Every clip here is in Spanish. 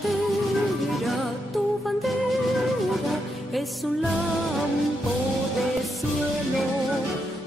bandera, tu bandera es un lampo de cielo.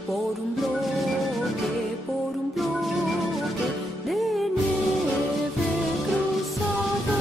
Por un bloque, por un bloque de nieve cruzado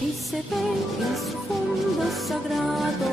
y se ve en su fondo sagrado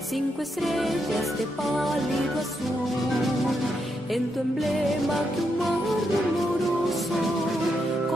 cinco estrellas de pálido azul en tu emblema que un mar rumoroso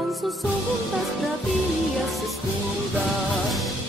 con sus ondas bravías escuda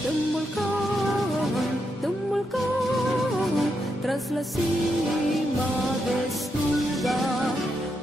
de un volcán, de un volcán tras la cima desnuda.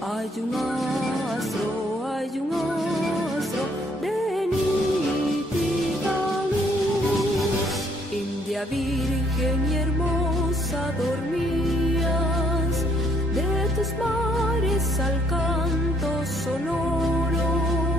Hay un astro, hay un astro de nítida luz. India virgen y hermosa dormías de tus mares al canto sonoro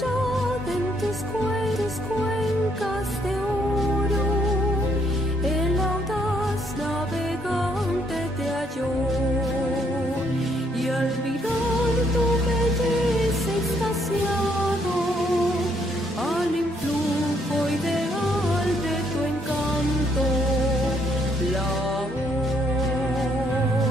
cuando echada en tus cueros cuencas de oro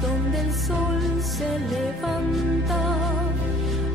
donde el sol se levanta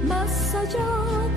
más allá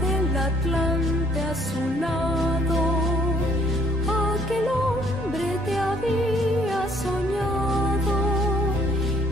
del Atlante azulado. Aquel hombre te había soñado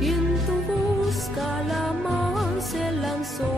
y en tu busca la mar se lanzó.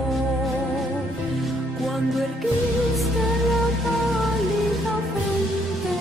Cuando erguiste la pálida frente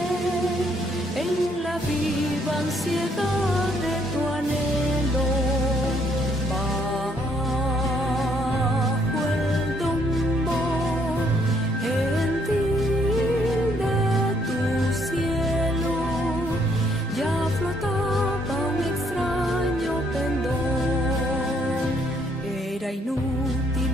en la viva ansiedad de tu anhelo.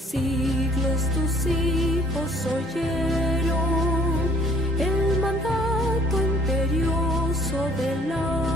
Siglos tus hijos oyeron el mandato imperioso del amo.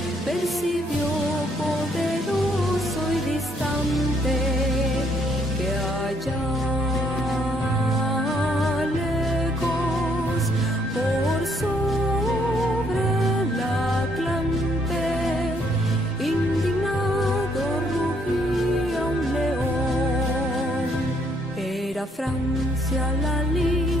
Francia la libre,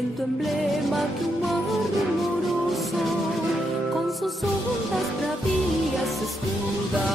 en tu emblema que un mar rumoroso con sus ondas bravías escuda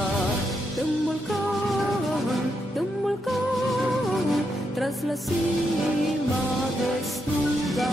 de un volcán, de un volcán tras la cima desnuda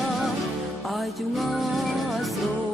hay un astro